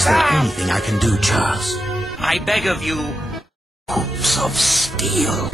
Is there anything I can do, Charles? I beg of you. Hoops of steel.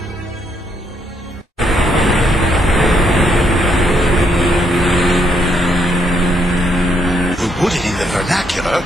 To put it in the vernacular,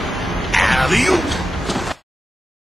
alley-oop.